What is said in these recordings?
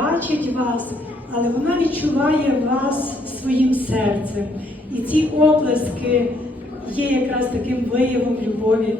бачить вас, але вона відчуває вас своїм серцем. І ці оплески є якраз таким виявом любові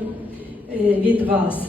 е, від вас.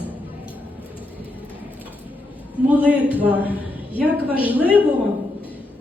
Молитва. Як важливо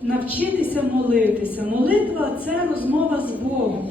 навчитися молитися. Молитва це розмова з Богом.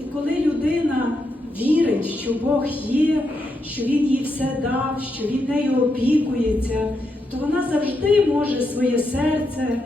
І коли людина вірить, що Бог є, що Він їй все дав, що Він нею опікується, то вона завжди може своє серце,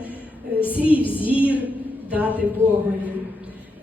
е, свій взір дати Богові.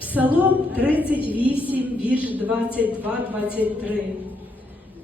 Псалом 38, вірш 22-23.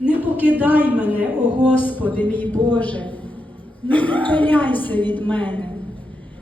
Не покидай мене, о Господи мій Боже, не віддаляйся від мене.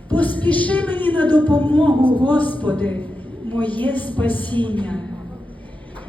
Поспіши мені на допомогу, Господи, моє спасіння.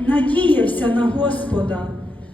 Надіявся на Господа,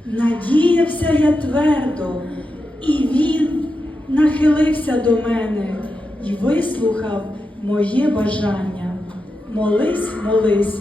надіявся я твердо, і Він нахилився до мене і вислухав моє бажання. Молись, молись,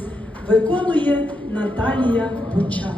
виконує Наталія Бучак.